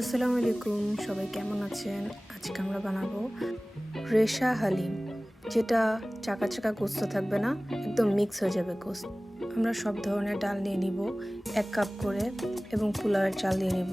আসসালামু আলাইকুম সবাই কেমন আছেন? আজকে আমরা বানাবো রেশা হালিম, যেটা চাকা চাকা গোস্ত থাকবে না, একদম মিক্স হয়ে যাবে গোস্ত। আমরা সব ধরনের ডাল নিয়ে নিব, এক কাপ করে, এবং পোলাওয়ের চাল দিয়ে নিব,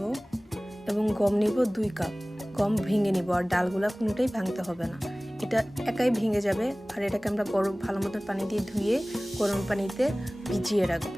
এবং গম নিব দুই কাপ। গম ভেঙে নিব, আর ডালগুলা কোনোটাই ভাঙতে হবে না। এটা একাই ভেঙে যাবে, আর এটাকে আমরা গরম ভালো মতো পানি দিয়ে ধুয়ে, গরম পানিতে ভিজিয়ে রাখব।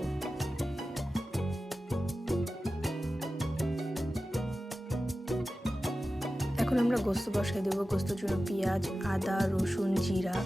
এখন আমরা গোস্ত বসাই দেবো। গোস্তর জন্য পেঁয়াজ, আদা, রসুন, জিরা,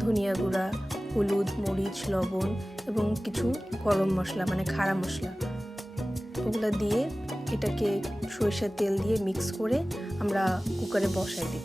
ধনিয়া গুঁড়া, হলুদ, মরিচ, লবণ এবং কিছু গরম মশলা মানে খাড়া মশলা। ওগুলো দিয়ে এটাকে সরিষার তেল দিয়ে মিক্স করে আমরা কুকারে বসাই দেব।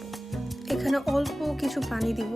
এখানে অল্প কিছু পানি দিব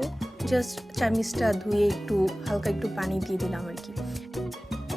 জাস্ট চামিচটা ধুয়ে একটু, হালকা একটু পানি দিয়ে দিলাম আর কি।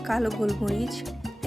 কালো গোলমরিচ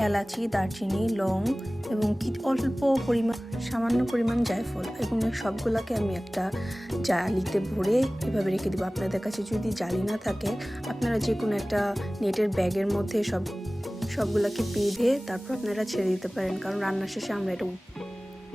এলাচি, দারচিনি, লং এবং কি অল্প পরিমাণ, সামান্য পরিমাণ জায়ফল এবং সবগুলোকে আমি একটা জালিতে ভরে এভাবে রেখে দেবো। আপনাদের কাছে যদি জালি না থাকে, আপনারা যে কোনো একটা নেটের ব্যাগের মধ্যে সব, সবগুলোকে বেঁধে তারপর আপনারা ছেড়ে দিতে পারেন, কারণ রান্নার শেষে আমরা এটা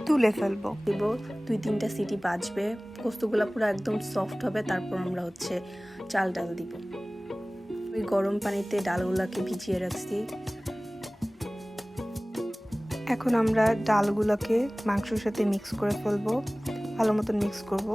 তুলে ফেলব। দেব, দুই তিনটা সিটি বাজবে, পোস্তগুলো পুরো একদম সফট হবে, তারপর আমরা হচ্ছে চাল ডাল দিব। ওই গরম পানিতে ডালগুলোকে ভিজিয়ে রাখছি। এখন আমরা ডালগুলোকে মাংসের সাথে মিক্স করে ফেলব, ভালো মতন মিক্স করব।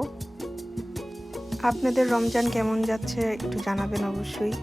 আপনাদের রমজান কেমন যাচ্ছে একটু জানাবেন অবশ্যই।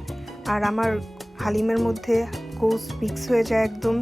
আর আমার হালিমের মধ্যে কোস মিক্স হয়ে যায় একদম,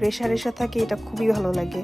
রেশা রেশা থাকে, এটা খুবই ভালো লাগে।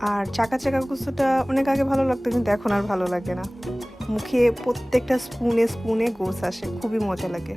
আর চাকা চাকা কুচোটা অনেক আগে ভালো লাগতো, কিন্তু এখন আর ভালো লাগে না। মুখে প্রত্যেকটা স্পুনে স্পুনে গোস আসে, খুবই মজা লাগে।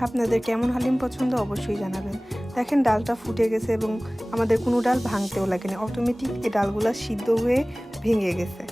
আপনাদের কেমন হালিম পছন্দ অবশ্যই জানাবেন। দেখেন ডালটা ফুটে গেছে এবং আমাদের কোনো ডাল ভাঙতেও লাগেনি। অটোমেটিক এই ডালগুলো সিদ্ধ হয়ে ভেঙে গেছে।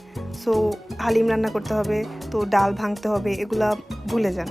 সো হালিম রান্না করতে হবে, তো ডাল ভাঙতে হবে, এগুলা ভুলে যান।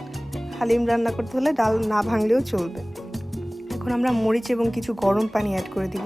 হালিম রান্না করতে হলে ডাল না ভাঙলেও চলবে। এখন আমরা মরিচ এবং কিছু গরম পানি অ্যাড করে দিব।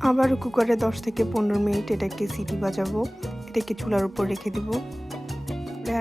আবার কুকারে দশ থেকে পনেরো মিনিট এটাকে সিটি বাজাবো। এটাকে চুলার উপর রেখে দিব।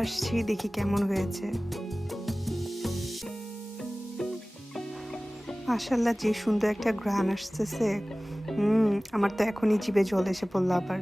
আসছি, দেখি কেমন হয়েছে। মাশাল্লাহ যে সুন্দর একটা গ্রান আসতেছে। হুম, আমার তো এখনই জিভে জল এসে পড়ল আবার।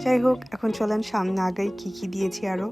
যাই হোক, এখন চলেন সামনে আগাই কি কি দিয়েছি আরও।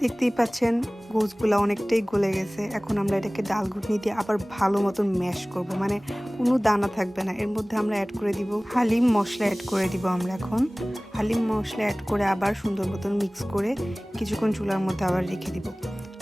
দেখতেই পাচ্ছেন, গোছগুলো অনেকটাই গলে গেছে। এখন আমরা এটাকে ডাল ঘুটনি দিয়ে আবার ভালো মতন ম্যাশ করব। মানে কোনো দানা থাকবে না। এর মধ্যে আমরা অ্যাড করে দিব হালিম মশলা অ্যাড করে দিব আমরা এখন। হালিম মশলা অ্যাড করে আবার সুন্দর মতন মিক্স করে কিছুক্ষণ চুলার মধ্যে আবার রেখে দিব।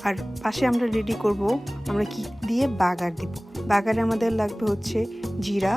আর পাশে আমরা রেডি করব, আমরা কি দিয়ে বাগার দিব? বাগারে আমাদের লাগবে হচ্ছে জিরা,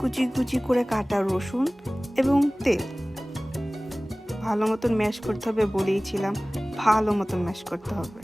কুচি কুচি করে কাটা রসুন এবং তেল। ভালো মতন ম্যাশ করতে হবে বলেইছিলাম ভালো মতন ম্যাশ করতে হবে।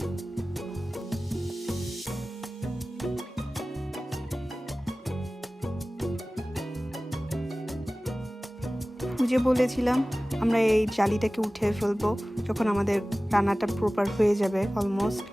যে বলেছিলাম, আমরা এই জালিটাকে উঠে ফেলব, যখন আমাদের রান্নাটা প্রপার হয়ে যাবে অলমোস্ট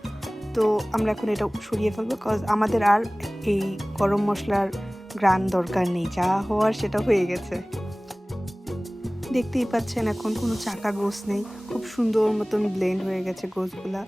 তো আমরা এখন এটা সরিয়ে ফেলব কজ আমাদের আর এই গরম মশলার গ্রান দরকার নেই, যা হওয়ার সেটা হয়ে গেছে। দেখতেই পাচ্ছেন এখন কোনো চাকা গোস নেই, খুব সুন্দর মতন ব্লেন্ড হয়ে গেছে গোসগুলা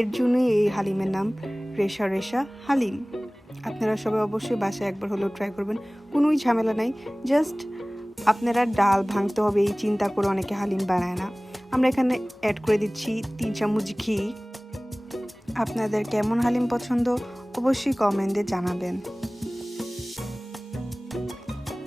এর জন্যই এই হালিমের নাম রেশা রেশা হালিম। আপনারা সবাই অবশ্যই বাসায় একবার হলেও ট্রাই করবেন, কোনোই ঝামেলা নাই। জাস্ট আপনারা ডাল ভাঙতে হবে, এই চিন্তা করে অনেকে হালিম বানায় না। আমরা এখানে অ্যাড করে দিচ্ছি তিন চামচ ঘি। আপনাদের কেমন হালিম পছন্দ অবশ্যই কমেন্টে জানাবেন।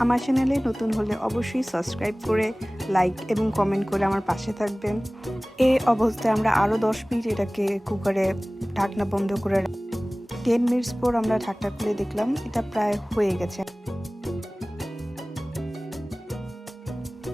আমার চ্যানেলে নতুন হলে অবশ্যই সাবস্ক্রাইব করে লাইক এবং কমেন্ট করে আমার পাশে থাকবেন। এই অবস্থায় আমরা আরও দশ মিনিট এটাকে কুকারে ঢাকনা বন্ধ করে টেন মিনিটস পর আমরা ঢাকনা খুলে দেখলাম, এটা প্রায় হয়ে গেছে।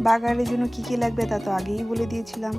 বাগারের জন্য কী কী লাগবে তা তো আগেই বলে দিয়েছিলাম।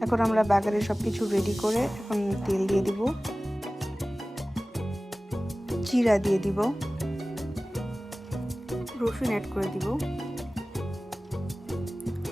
এখন আমরা বাগারে সব কিছু রেডি করে এখন তেল দিয়ে দিব। জিরা দিয়ে দিব। রসুন অ্যাড করে দিব।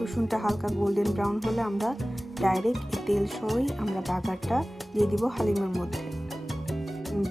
রসুনটা হালকা গোল্ডেন ব্রাউন হলে আমরা ডাইরেক্ট এই তেল সহই আমরা বাগারটা দিয়ে দিব হালিমের মধ্যে।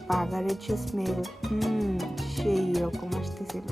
বাগারের যে স্মেল হুম, সেই রকম আসতেছিল।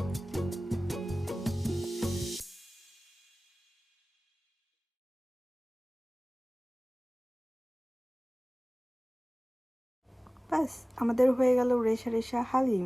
ব্যাস, আমাদের হয়ে গেল রেশা রেশা হালিম।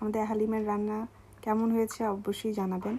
আমাদের হালিমের রান্না কেমন হয়েছে অবশ্যই জানাবেন।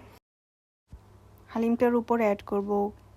হালিমটার উপর অ্যাড করব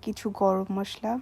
কিছু গরম মশলা।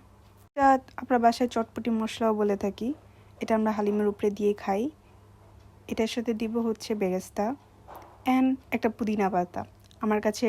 এটা আমরা বাসায় চটপটি মশলাও বলে থাকি। এটা আমরা হালিমের উপরে দিয়ে খাই। এটার সাথে দিব হচ্ছে বেরেস্তা অ্যান্ড একটা পুদিনা পাতা। আমার কাছে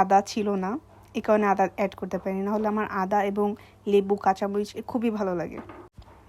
আদা ছিল না এই কারণে আদা অ্যাড করতে পারি না হলে আমার আদা এবং লেবু, কাঁচামরিচ খুবই ভালো লাগে।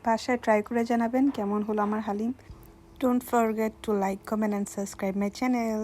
বাসায় ট্রাই করে জানাবেন কেমন হলো আমার haleem. Don't forget to like comment and subscribe my channel